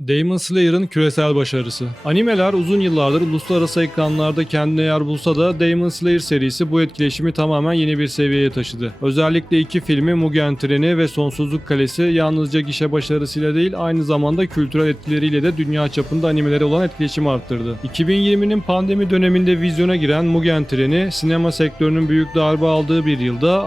Demon Slayer'ın küresel başarısı. Animeler uzun yıllardır uluslararası ekranlarda kendine yer bulsa da Demon Slayer serisi bu etkileşimi tamamen yeni bir seviyeye taşıdı. Özellikle iki filmi Mugen Treni ve Sonsuzluk Kalesi yalnızca gişe başarısıyla değil aynı zamanda kültürel etkileriyle de dünya çapında animelere olan etkileşimi arttırdı. 2020'nin pandemi döneminde vizyona giren Mugen Treni sinema sektörünün büyük darbe aldığı bir yılda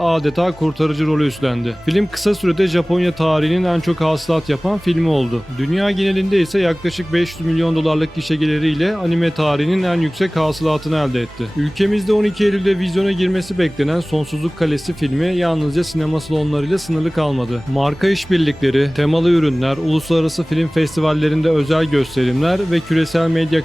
adeta kurtarıcı rolü üstlendi. Film kısa sürede Japonya tarihinin en çok hasılat yapan filmi oldu. Dünya genelinde ise yaklaşık 500 milyon dolarlık gişe geliriyle anime tarihinin en yüksek hasılatını elde etti. Ülkemizde 12 Eylül'de vizyona girmesi beklenen Sonsuzluk Kalesi filmi yalnızca sinema salonlarıyla sınırlı kalmadı. Marka işbirlikleri, temalı ürünler, uluslararası film festivallerinde özel gösterimler ve küresel medya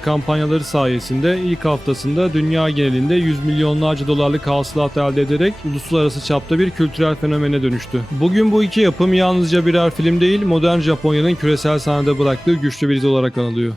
kampanyaları sayesinde ilk haftasında dünya genelinde 100 milyonlarca dolarlık hasılat elde ederek uluslararası çapta bir kültürel fenomene dönüştü. Bugün bu iki yapım yalnızca birer film değil, modern Japonya'nın küresel sahnede bıraktığı güçlü bir iz olarak anılıyor.